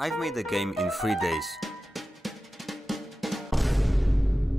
I've made the game in 3 days.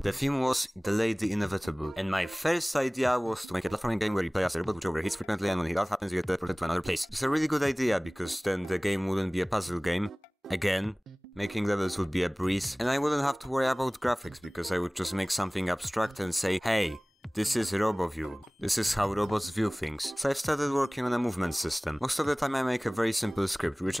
The theme was Delay the Inevitable, and my first idea was to make a platforming game where you play as a robot which overheats frequently and when it happens you get teleported to another place. It's a really good idea because then the game wouldn't be a puzzle game, again, making levels would be a breeze, and I wouldn't have to worry about graphics because I would just make something abstract and say, hey, this is RoboView. This is how robots view things. So I've started working on a movement system. Most of the time I make a very simple script, which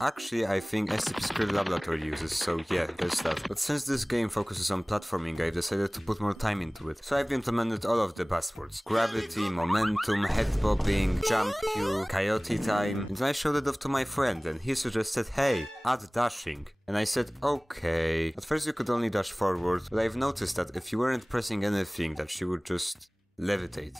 actually I think SCP Secret Laboratory uses, so yeah, there's that. But since this game focuses on platforming, I've decided to put more time into it. So I've implemented all of the buzzwords. Gravity, momentum, head bobbing, jump queue, coyote time. And then I showed it off to my friend and he suggested, hey, add dashing. And I said, okay. At first you could only dash forward, but I've noticed that if you weren't pressing anything that she would just levitate.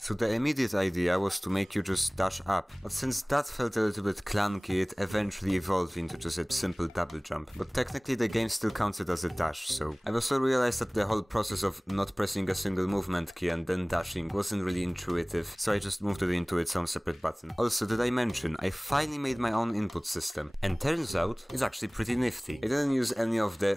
So the immediate idea was to make you just dash up, but since that felt a little bit clunky, it eventually evolved into just a simple double jump. But technically the game still counts it as a dash, so I've also realized that the whole process of not pressing a single movement key and then dashing wasn't really intuitive, so I just moved it into its own separate button. Also, did I mention, I finally made my own input system, and turns out it's actually pretty nifty. I didn't use any of the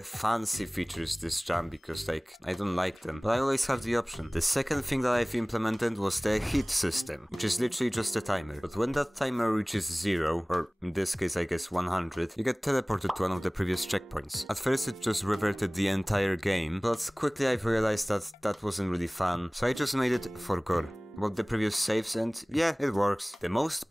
fancy features this jump because like, I don't like them, but I always have the option. The second thing that I've implemented was the hit system, which is literally just a timer. But when that timer reaches 0, or in this case I guess 100, you get teleported to one of the previous checkpoints. At first it just reverted the entire game, but quickly I've realized that that wasn't really fun, so I just made it for Gore what the previous saves and yeah, it works. The most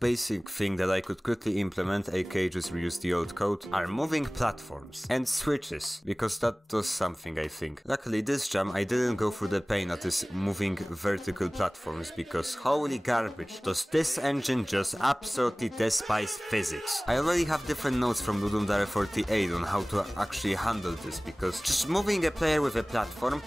basic thing that I could quickly implement, aka just reuse the old code, are moving platforms and switches, because that does something I think. Luckily this jam I didn't go through the pain that is moving vertical platforms because holy garbage, does this engine just absolutely despise physics. I already have different notes from Ludum Dare 48 on how to actually handle this because just moving a player with a platform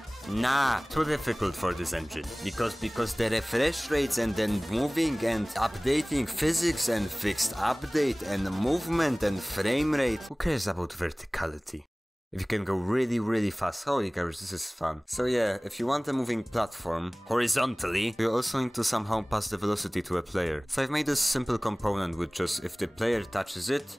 Nah, too difficult for this engine. Because because the refresh rates and then moving and updating physics and fixed update and movement and frame rate. Who cares about verticality? If you can go really really fast, holy garbage, this is fun. So yeah, if you want a moving platform horizontally, you also need to somehow pass the velocity to a player. So I've made this simple component with just if the player touches it,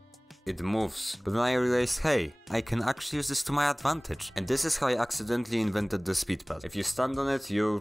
it moves. But then I realized, hey, I can actually use this to my advantage. And this is how I accidentally invented the speed pad. If you stand on it, you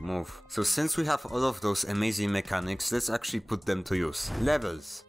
move. So since we have all of those amazing mechanics, let's actually put them to use. Levels.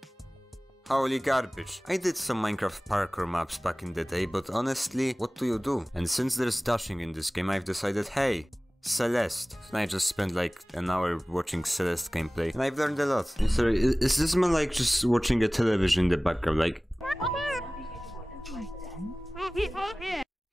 Holy garbage. I did some Minecraft parkour maps back in the day, but honestly, what do you do? And since there's dashing in this game, I've decided, hey, Celeste. And I just spent like an hour watching Celeste gameplay, and I've learned a lot. Sorry, is this man like just watching a television in the background? Like,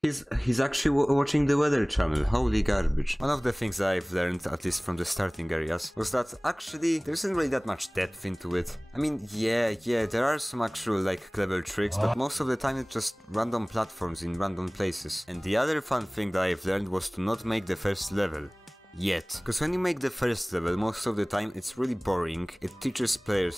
He's, he's actually watching the Weather Channel, holy garbage. One of the things I've learned, at least from the starting areas, was that actually there isn't really that much depth into it. I mean, yeah, yeah, there are some actual like clever tricks, but most of the time it's just random platforms in random places. And the other fun thing that I've learned was to not make the first level yet. Because when you make the first level, most of the time it's really boring, it teaches players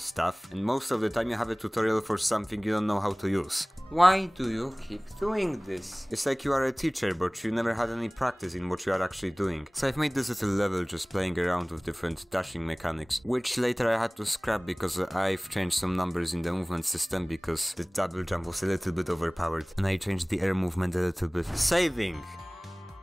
stuff, and most of the time you have a tutorial for something you don't know how to use. Why do you keep doing this? It's like you are a teacher, but you never had any practice in what you are actually doing. So I've made this little level just playing around with different dashing mechanics, which later I had to scrap because I've changed some numbers in the movement system because the double jump was a little bit overpowered, and I changed the air movement a little bit. Saving!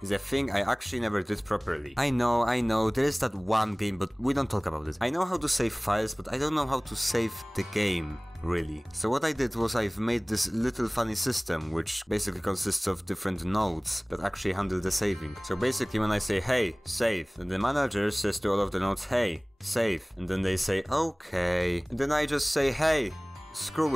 Is a thing I actually never did properly. I know, I know, there is that one game, but we don't talk about it. I know how to save files, but I don't know how to save the game really. So what I did was I've made this little funny system which basically consists of different nodes that actually handle the saving. So basically when I say hey, save, then the manager says to all of the nodes hey, save, and then they say okay, and then I just say hey, screw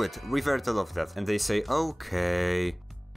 it, revert all of that, and they say okay.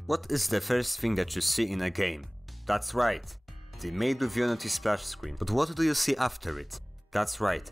What is the first thing that you see in a game? That's right, the made with Unity splash screen. But what do you see after it? That's right,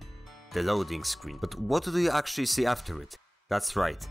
the loading screen. But what do you actually see after it? That's right,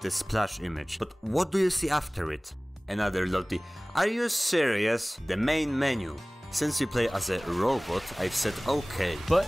the splash image. But what do you see after it? Another loading. Are you serious? The main menu. Since you play as a robot, I've said okay. But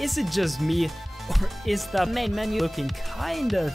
is it just me, or is the main menu looking kinda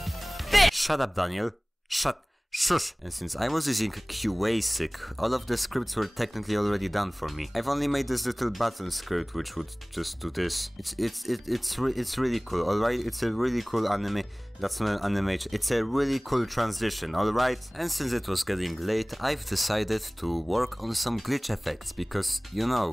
thick? Shut up, Daniel. Shut Shush! And since I was using QASIC, all of the scripts were technically already done for me. I've only made this little button script which would just do this. It's it's it, it's re it's really cool, alright? It's a really cool anime. That's not an animation. It's a really cool transition, alright? And since it was getting late, I've decided to work on some glitch effects because, you know,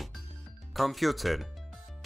computer.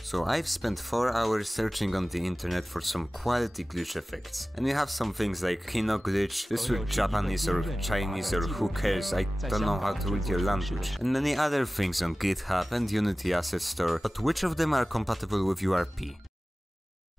So I've spent 4 hours searching on the internet for some quality glitch effects. And we have some things like Kino glitch, this with Japanese or Chinese or who cares, I don't know how to read your language. And many other things on GitHub and Unity Asset Store, but which of them are compatible with URP?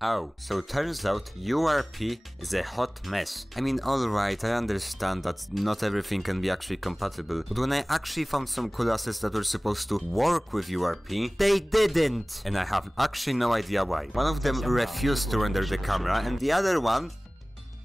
Oh, so turns out URP is a hot mess. I mean, alright, I understand that not everything can be actually compatible, but when I actually found some cool assets that were supposed to work with URP, they didn't! And I have actually no idea why. One of them refused to render the camera, and the other one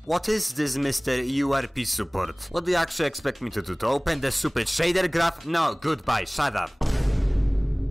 what is this Mr. URP support? What do you actually expect me to do? To open the stupid shader graph? No, goodbye, shut up.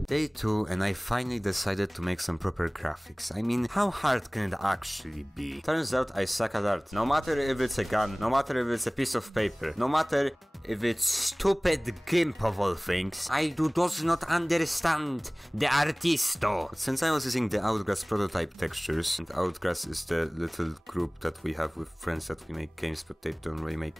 Day 2 and I finally decided to make some proper graphics. I mean, how hard can it actually be? Turns out I suck at art. No matter if it's a gun, no matter if it's a piece of paper, no matter if it's stupid GIMP of all things, I do does not understand the artisto. Since I was using the Outgrass prototype textures, and Outgrass is the little group that we have with friends that we make games, but they don't really make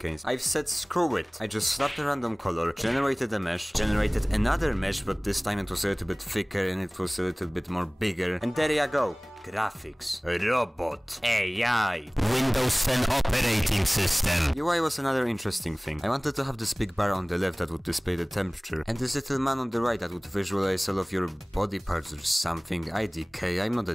games, I've said screw it. I just slapped a random color, generated a mesh, generated another mesh, but this time it was a little bit thicker and it was a little bit more bigger, and there you go graphics, robot, AI, Windows 10 operating system. UI was another interesting thing. I wanted to have this big bar on the left that would display the temperature, and this little man on the right that would visualize all of your body parts or something. IDK, I'm not a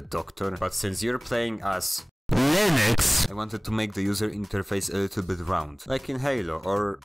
doctor, but since you're playing as Linux, I wanted to make the user interface a little bit round, like in Halo, or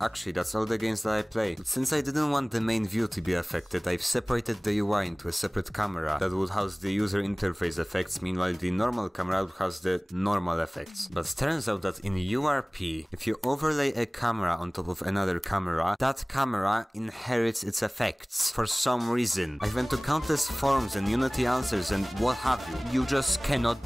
Actually, that's all the games that I play. Since I didn't want the main view to be affected, I've separated the UI into a separate camera that would house the user interface effects, meanwhile the normal camera would house the normal effects. But it turns out that in URP, if you overlay a camera on top of another camera, that camera inherits its effects for some reason. I went to countless forums and Unity answers and what have you. You just cannot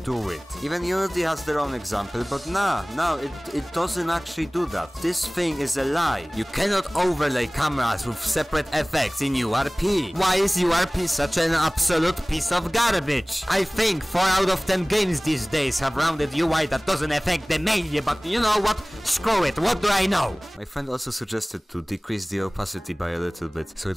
do it. Even Unity has their own example, but nah, no, it, it doesn't actually do that. This thing is a You cannot overlay cameras with separate effects in URP. Why is URP such an absolute piece of garbage? I think 4 out of 10 games these days have rounded UI that doesn't affect the melee, but you know what? Screw it, what do I know? My friend also suggested to decrease the opacity by a little bit, so it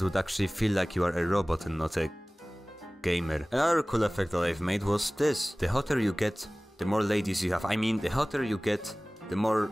would actually feel like you are a robot and not a gamer. Another cool effect that I've made was this. The hotter you get, the more ladies you have. I mean, the hotter you get, the more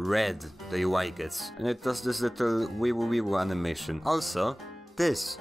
red the UI gets. And it does this little wee woo wee animation. Also, this.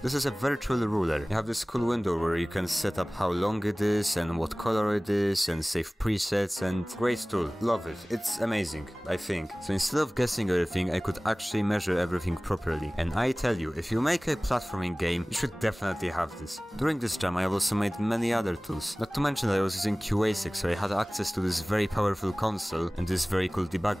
This is a virtual ruler. You have this cool window where you can set up how long it is and what color it is and save presets and great tool. Love it. It's amazing, I think. So instead of guessing everything, I could actually measure everything properly. And I tell you, if you make a platforming game, you should definitely have this. During this jam I also made many other tools. Not to mention that I was using QASIC so I had access to this very powerful console and this very cool debug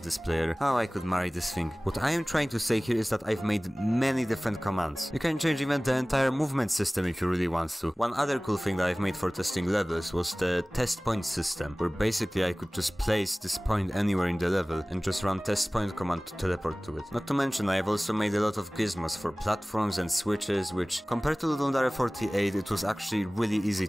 displayer. How I could marry this thing. What I am trying to say here is that I've made many different commands. You can change even the entire movement system if you really want to. One other cool thing that I've made for testing levels was the test point system, where basically I could just place this point anywhere in the level and just run test point command to teleport to it. Not to mention I have also made a lot of gizmos for platforms and switches, which compared to Ludum Dare 48 it was actually really easy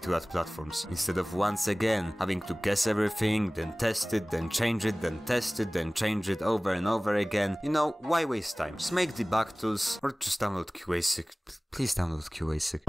to add platforms, instead of once again having to guess everything, then test it, then change it, then test it, then change it over and over again. You know, why waste time? Just make debug tools or just download QASIC. Please download QASIC.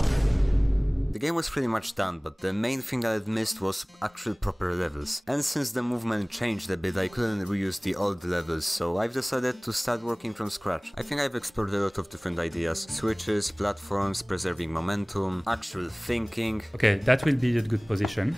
The game was pretty much done, but the main thing that it missed was actual proper levels. And since the movement changed a bit, I couldn't reuse the old levels, so I've decided to start working from scratch. I think I've explored a lot of different ideas. Switches, platforms, preserving momentum, actual thinking. Okay, that will be a good position.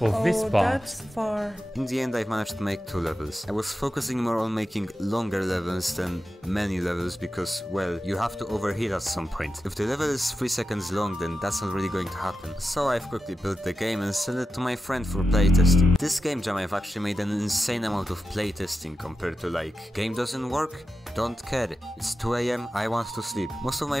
For oh, this part, that's far. In the end I've managed to make two levels. I was focusing more on making longer levels than many levels because, well, you have to overheat at some point. If the level is 3 seconds long then that's not really going to happen. So I've quickly built the game and sent it to my friend for playtesting. This game jam I've actually made an insane amount of playtesting compared to like, game doesn't work? Don't care. It's 2am, I want to sleep. Most of my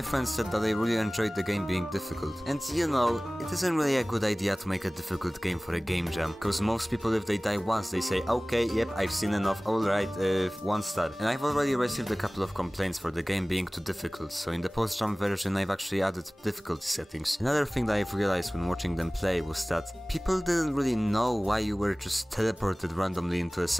friends said that they really enjoyed the game being difficult. And you know, it isn't really a good idea to make a difficult game for a game game jam. Because most people if they die once they say okay yep I've seen enough alright uh, one star. And I've already received a couple of complaints for the game being too difficult so in the post jam version I've actually added difficulty settings. Another thing that I've realized when watching them play was that people didn't really know why you were just teleported randomly into a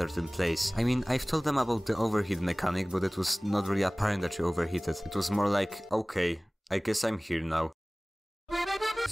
certain place. I mean I've told them about the overheat mechanic but it was not really apparent that you overheated. It was more like okay I guess I'm here now.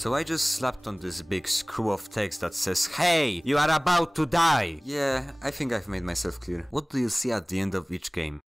So I just slapped on this big screw of text that says Hey, you are about to die! Yeah, I think I've made myself clear. What do you see at the end of each game?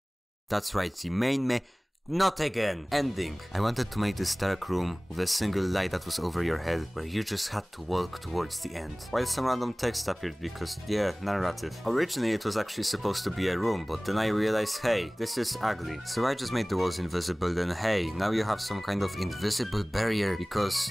That's right, the main me- not again! Ending. I wanted to make this dark room with a single light that was over your head, where you just had to walk towards the end. While some random text appeared because, yeah, narrative. Originally it was actually supposed to be a room, but then I realized, hey, this is ugly. So I just made the walls invisible, then hey, now you have some kind of invisible barrier because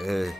uh,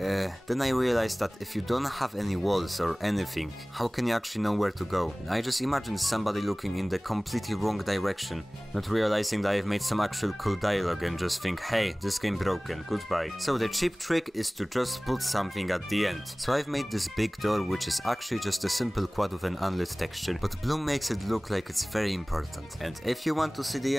uh, then I realized that if you don't have any walls or anything, how can you actually know where to go? I just imagined somebody looking in the completely wrong direction, not realizing that I've made some actual cool dialogue and just think, hey, this game broken, goodbye. So the cheap trick is to just put something at the end. So I've made this big door which is actually just a simple quad with an unlit texture, but Bloom makes it look like it's very important. And if you want to see the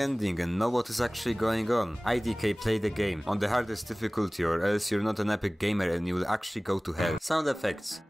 ending and know what is actually going on, IDK play the game on the hardest difficulty or else you're not an epic gamer and you will actually go to hell. Sound effects.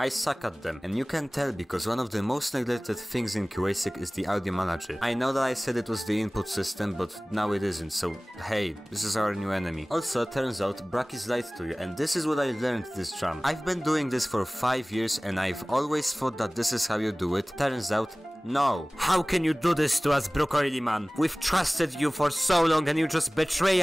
I suck at them, and you can tell because one of the most neglected things in QASIC is the audio manager. I know that I said it was the input system, but now it isn't, so hey, this is our new enemy. Also, turns out Brackeys lied to you, and this is what I learned this jam. I've been doing this for 5 years and I've always thought that this is how you do it. Turns out, no. How can you do this to us, Broccoli Man? We've trusted you for so long and you just betray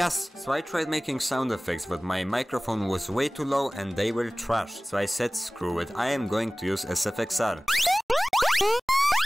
us? So I tried making sound effects, but my microphone was way too low and they were trash. So I said, screw it, I am going to use SFXR.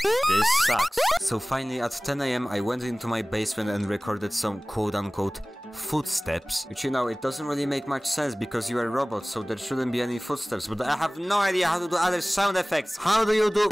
This sucks. So finally at 10am I went into my basement and recorded some quote unquote footsteps. Which you know, it doesn't really make much sense because you are a robot, so there shouldn't be any footsteps. But I have no idea how to do other sound effects. How do you do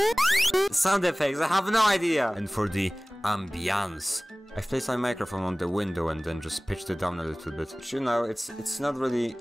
sound effects? I have no idea. And for the ambiance. I placed my microphone on the window and then just pitched it down a little bit. But you know, it's it's not really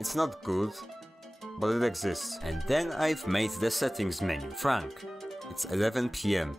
it's not good, but it exists. And then I've made the settings menu. Frank, it's 11 p.m.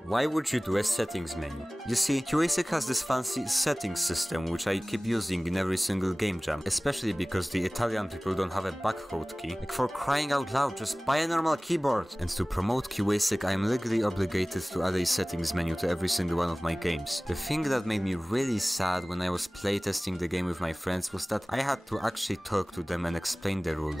Why would you do a settings menu? You see, QASIC has this fancy settings system which I keep using in every single game jam, especially because the Italian people don't have a backquote key. Like for crying out loud, just buy a normal keyboard! And to promote QASIC, I am legally obligated to add a settings menu to every single one of my games. The thing that made me really sad when I was playtesting the game with my friends was that I had to actually talk to them and explain the rules.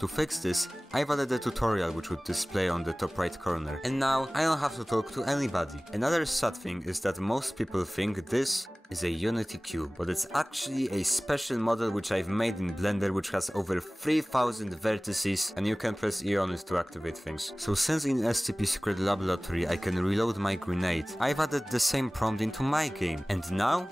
To fix this, I've added a tutorial which would display on the top right corner. And now, I don't have to talk to anybody. Another sad thing is that most people think this is a Unity cube, but it's actually a special model which I've made in Blender which has over 3000 vertices and you can press E on it to activate things. So since in SCP Secret Laboratory I can reload my grenade, I've added the same prompt into my game. And now,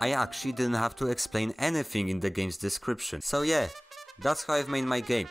I actually didn't have to explain anything in the game's description. So yeah, that's how I've made my game.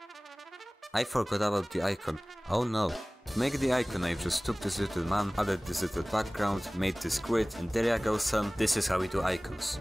I forgot about the icon. Oh no. Make the icon I just took this little man, added this little background, made this grid, and there you go son, this is how we do icons.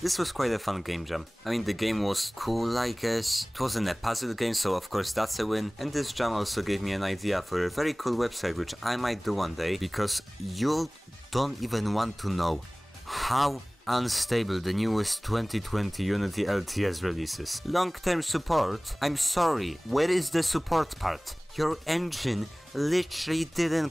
This was quite a fun game jam. I mean the game was cool I guess, it wasn't a puzzle game so of course that's a win, and this jam also gave me an idea for a very cool website which I might do one day, because you don't even want to know how unstable the newest 2020 Unity LTS releases. Long-term support? I'm sorry, where is the support part? Your engine literally didn't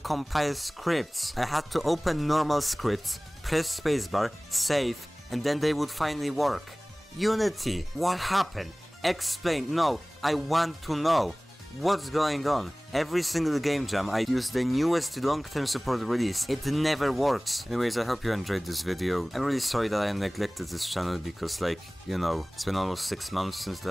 compile scripts. I had to open normal scripts, press spacebar, save, and then they would finally work. Unity, what happened? Explain, no, I want to know. What's going on? Every single game jam I use the newest long-term support release. It never works. Anyways, I hope you enjoyed this video. I'm really sorry that I neglected this channel because like, you know, it's been almost 6 months since the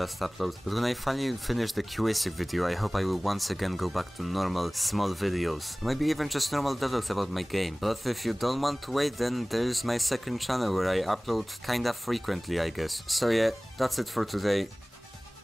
last upload. But when I finally finish the QASIC video, I hope I will once again go back to normal, small videos. Maybe even just normal devlogs about my game. But if you don't want to wait, then there's my second channel where I upload kinda frequently, I guess. So yeah, that's it for today.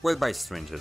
Well, bye, stranger.